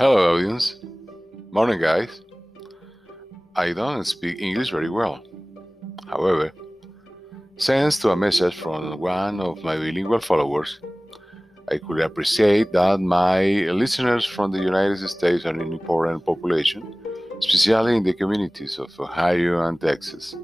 Hello, audience. Morning, guys. I don't speak English very well. However, thanks to a message from one of my bilingual followers, I could appreciate that my listeners from the United States are an important population, especially in the communities of Ohio and Texas.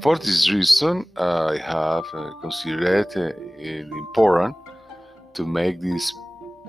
For this reason, I have uh, considered it important to make this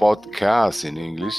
podcast in English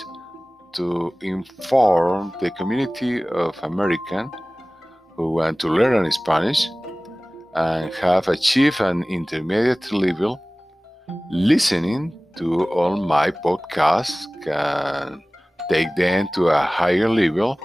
to inform the community of Americans who want to learn Spanish and have achieved an intermediate level. Listening to all my podcasts can take them to a higher level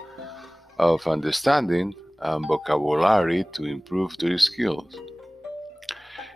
of understanding and vocabulary to improve their skills.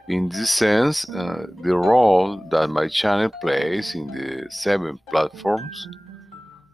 In this sense, uh, the role that my channel plays in the seven platforms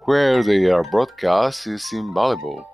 where they are broadcast is invaluable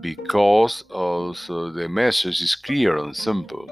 because also the message is clear and simple.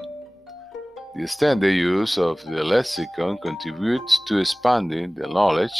The extended use of the lexicon contributes to expanding the knowledge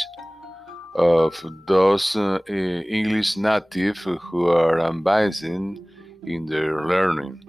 of those uh, English native who are advancing in their learning.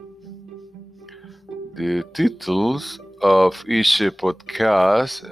The titles of each podcast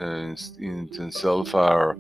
in themselves are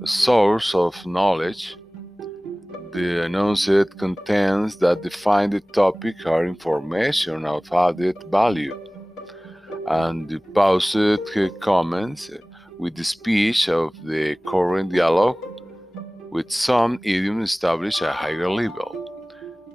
a source of knowledge. The announced contents that define the topic are information of added value, and the paused comments with the speech of the current dialogue with some idiom establish a higher level.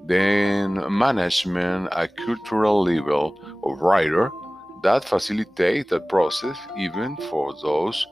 Then management a cultural level of writer that facilitate that process even for those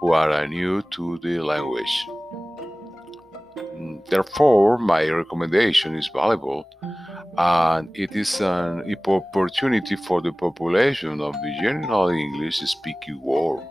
who are new to the language. Mm, therefore, my recommendation is valuable and it is an opportunity for the population of the general English speaking world.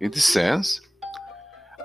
In this sense,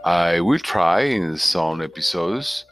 I will try in some episodes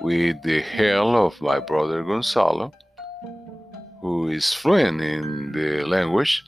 with the help of my brother Gonzalo, who is fluent in the language,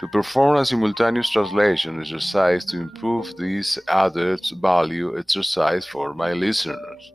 to perform a simultaneous translation exercise to improve this added value exercise for my listeners.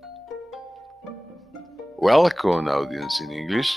Welcome, audience in English.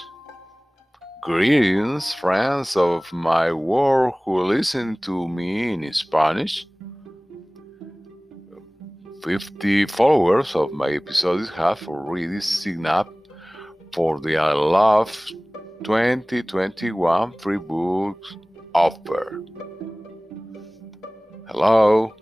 Greetings, friends of my world who listen to me in Spanish. 50 followers of my episodes have already signed up for the I Love 2021 free books offer. Hello.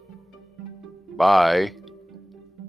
Bye.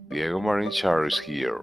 Diego Marin Charris here.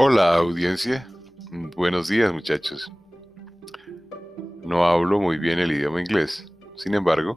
Hola audiencia, buenos días muchachos. No hablo muy bien el idioma inglés, sin embargo,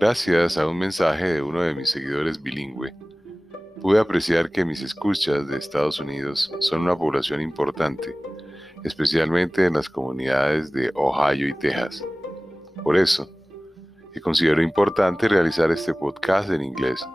gracias a un mensaje de uno de mis seguidores bilingüe, pude apreciar que mis escuchas de Estados Unidos son una población importante, especialmente en las comunidades de Ohio y Texas. Por eso, que considero importante realizar este podcast en inglés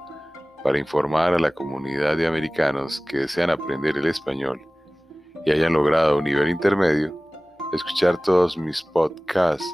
para informar a la comunidad de americanos que desean aprender el español y hayan logrado un nivel intermedio, escuchar todos mis podcasts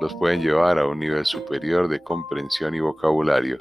los pueden llevar a un nivel superior de comprensión y vocabulario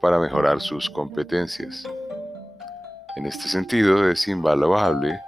para mejorar sus competencias. En este sentido es invaluable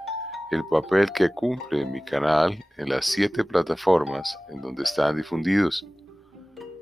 el papel que cumple mi canal en las siete plataformas en donde están difundidos,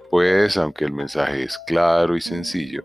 pues aunque el mensaje es claro y sencillo,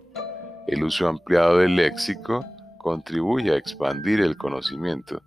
el uso ampliado del léxico contribuye a expandir el conocimiento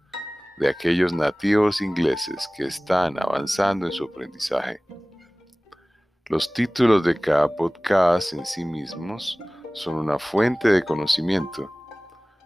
de aquellos nativos ingleses que están avanzando en su aprendizaje. Los títulos de cada podcast en sí mismos son una fuente de conocimiento.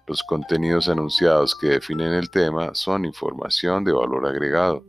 Los contenidos anunciados que definen el tema son información de valor agregado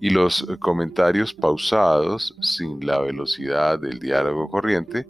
y los comentarios pausados sin la velocidad del diálogo corriente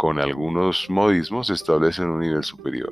con algunos modismos establecen un nivel superior,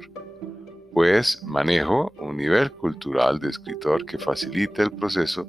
pues manejo un nivel cultural de escritor que facilita el proceso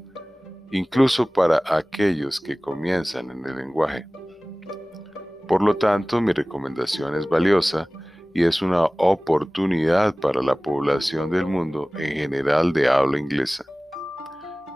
incluso para aquellos que comienzan en el lenguaje. Por lo tanto, mi recomendación es valiosa y es una oportunidad para la población del mundo en general de habla inglesa.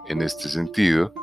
En este sentido,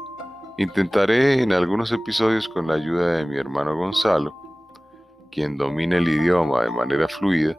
intentaré en algunos episodios con la ayuda de mi hermano Gonzalo, quien domina el idioma de manera fluida,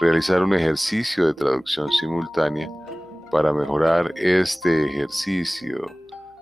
realizar un ejercicio de traducción simultánea para mejorar este ejercicio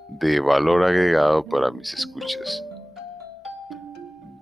de valor agregado para mis escuchas.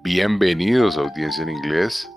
Bienvenidos a Audiencia en Inglés.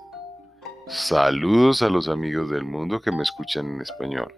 Saludos a los amigos del mundo que me escuchan en español.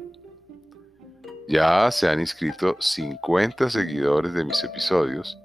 Ya se han inscrito 50 seguidores de mis episodios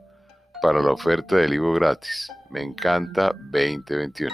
para la oferta del libro gratis. Me encanta 2021.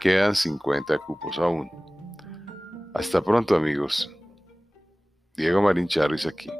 Quedan 50 cupos aún. Hasta pronto amigos. Diego Marín Charris aquí.